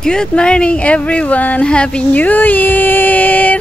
Good morning everyone! Happy New Year!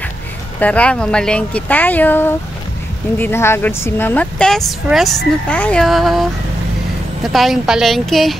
Tara, mamalengke tayo. Hindi nahagod si Mama Tess. Fresh na tayo. Na tayong palengke.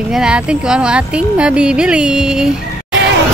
Tingnan natin kung ano ating mabibili.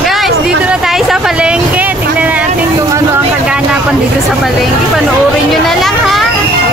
Guys, dito na tayo sa palengke. Tingnan natin kung ano ang kaganapan dito sa palengke. Panoorin nyo na lang ha.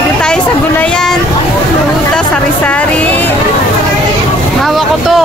Dito tayo sa gulayan. Puta, sari-sari. Mawa ko to.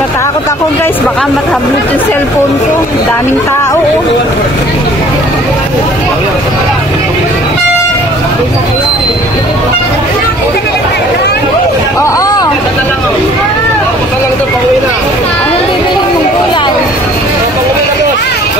Natatakot ako guys, baka matablot yung cellphone ko. Daming tao. oh. Oo. Anong bibilin mong to.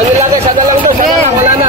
Ano? Sa dalang to. Sa dalang, wala na.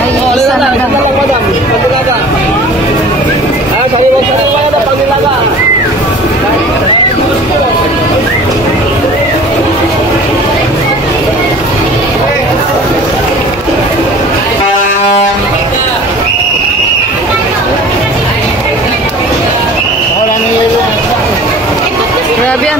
Ay, Oh, isa na na. Sa lang. madam. Pandilaga. Ah, sariwa, sariwa na. Pandilaga. Grabe,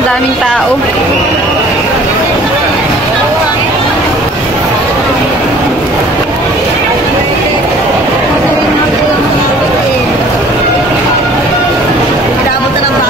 daming tao.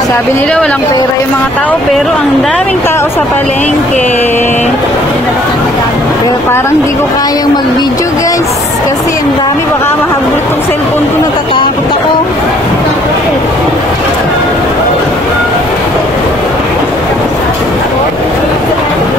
Sabi nila walang pera yung mga tao pero ang daming tao sa palengke. Pero parang di ko kayang mag-video guys kasi ang dami baka mahablot tong cellphone ko natatakot ako.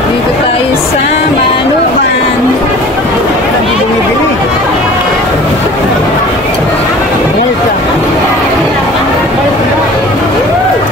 Dito tayo sa Manuban.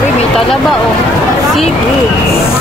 Uy, may talaba oh. Seafoods.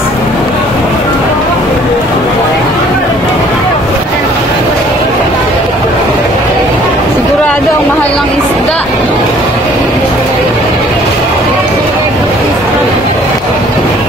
Sigurado ang mahal ng isda.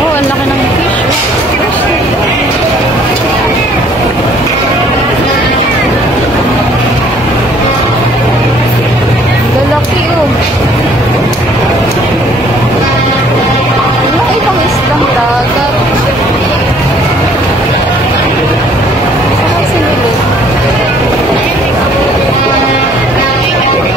Oh, ang laki ng fish.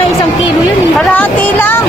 na isang kilo yun. Eh. Kalahati lang.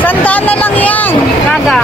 Sandaan na lang yan. Kaga.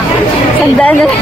Sandaan na lang.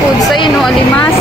foods. Ayun o, oh, alimas.